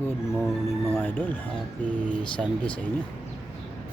Good morning mga idol. Happy Sunday sa inyo.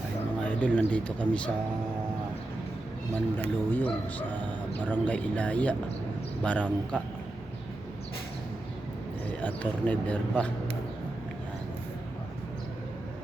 Ay mga idol, nandito kami sa Mandaluyong sa Barangay Ilaya, Barangka. Eh, Attorney Berba. Yan.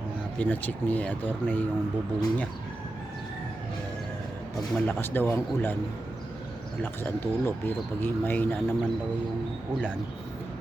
Uh, pinacheck ni Attorney yung bubong niya. Eh, pag malakas daw ang ulan, malakas ang tulo. Pero pag mahina naman daw yung ulan,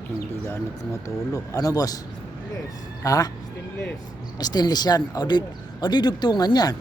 hindi gaano tumutulo. Ano boss? Stainless. Ha? Stainless. Stainless yan. O di, o di dugtungan yan.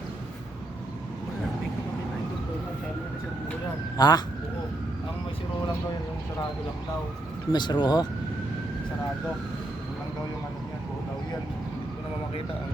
Na. Ha? Buo. Ang may siro lang daw yan, yung sarado lang daw. Mas roho? Sarado. Lang daw yung ano niya, buo daw yan. Hindi ko naman makita. Ang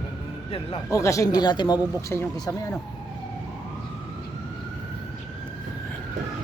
yan lang. O kasi hindi natin mabubuksan yung kisame ano.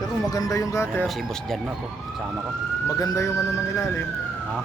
Pero maganda yung gutter. Ayan, si boss dyan ako. Sama ko. Maganda yung ano ng ilalim. Ha?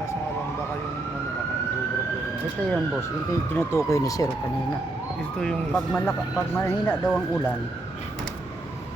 Kaso nga lang baka yung ano baka ko. Ito yun boss. Ito yung tinutukoy ni sir kanina. Ito yung Pag, malaka, pag mahina daw ang ulan,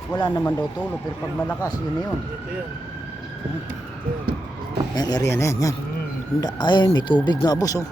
wala naman daw tulo. Pero pag malakas, yun na yun. Hmm. Yan. Area na yan. yan. Hmm. Ay, may tubig nga boss oh.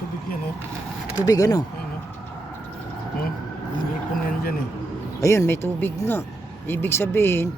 Tubig yan oh. Tubig ano? Oh. Hmm. Ipon yan dyan eh. Ayun, may tubig nga. Ibig sabihin,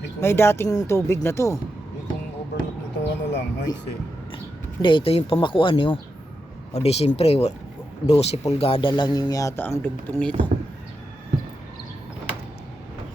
Eh, kung- may dating tubig na to. eh, kung overlook nito ano lang, mais eh. Hindi, ito yung pamakuan yun. O di siyempre, wa- 12 pulgada lang yung yata ang dugtong nito.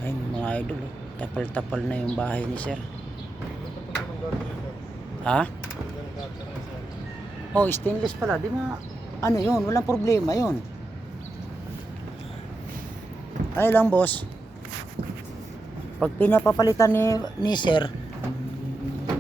Ayun mga idol, oh. tapal-tapal na yung bahay ni sir. Ha? Oh, stainless pala. Di ba, ano yun, walang problema yun. Ay lang boss, pag pinapapalitan ni, ni sir,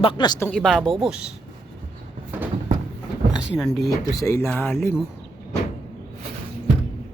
baklas tong ibabaw boss. Kasi nandito sa ilalim oh.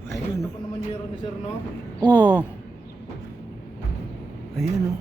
Ayun Ano oh. pa naman yero ni sir no? Oh. Ayun oh.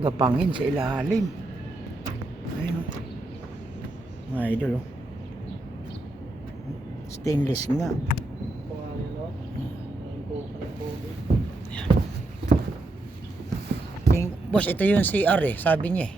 Gapangin sa ilalim. Ayun oh. Mga idol oh. Stainless nga. Pangalan no? Ayun po, ayun po. Ting- Boss, ito yung CR eh. Sabi niya eh.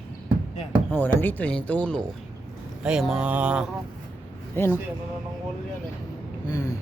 Yan. Oh, nandito yung tulo. Ay, mga... Ayun oh. Kasi ano na ng wall yan eh. Hmm.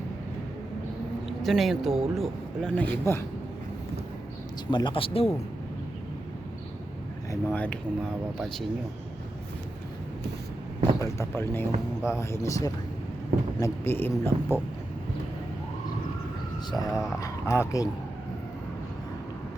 Ito na yung tulo. Wala nang iba. Malakas daw. Ay mga idol kung mapapansin nyo. Tapal-tapal na yung bahay ni sir. Nag-PM lang po. Sa akin.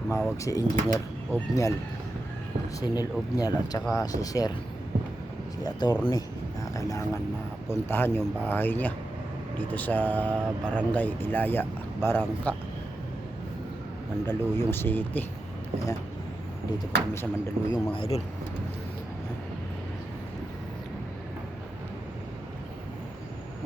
Tumawag si Engineer Obnyal. Si Neil Obnyal at saka si sir. Si attorney na kailangan mapuntahan yung bahay niya dito sa Barangay Ilaya, Barangka, Mandaluyong City. Ayan. Dito po kami sa Mandaluyong mga idol.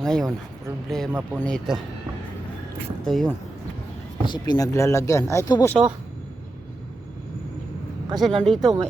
Ngayon, problema po nito. Ito yun. Kasi pinaglalagyan. Ay, ito boss oh. Kasi nandito, may,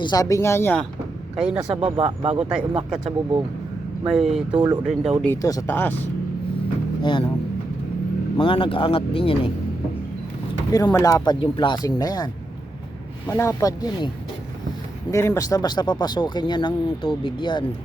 eh, sabi nga niya, kayo na sa baba, bago tayo umakyat sa bubong, may tulo rin daw dito sa taas. Ayan oh. Mga nag-aangat din yan eh. Pero malapad yung plasing na yan. Malapad yan eh. Hindi rin basta-basta papasukin yan ng tubig yan.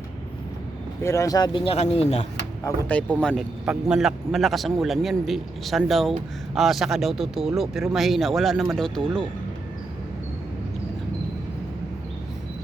Pero ang sabi niya kanina, bago tayo pumanik, pag malak malakas ang ulan yan, di, saan daw, ah, saka daw tutulo. Pero mahina, wala naman daw tulo.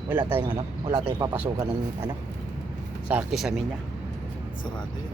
Wala tayong ano, wala tayong papasukan ng ano, sa kisame niya. Sarado yan.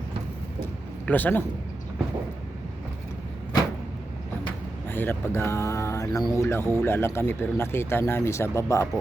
Close ano? Mahirap pag uh, nangula-hula lang kami pero nakita namin sa baba po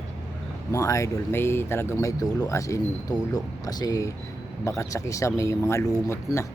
mga idol may talagang may tulo as in tulo kasi bakat sa kisa may mga lumot na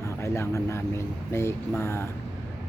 Ah, kailangan namin may ma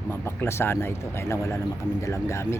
mabakla sana ito kailangan wala naman kami dalang gamit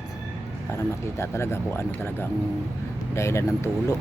para makita talaga kung ano talaga ang dahilan ng tulo.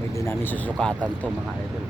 Pwede namin susukatan to mga idol.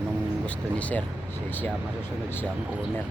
Anong gusto ni sir? Siya, siya masusunod siya ang owner.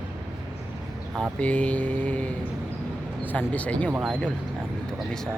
Happy Sunday sa inyo mga idol. Dito kami sa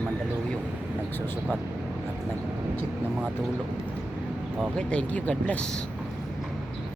Mandaluyong. Nagsusukat at nag-check ng mga tulo. Okay thank you. God bless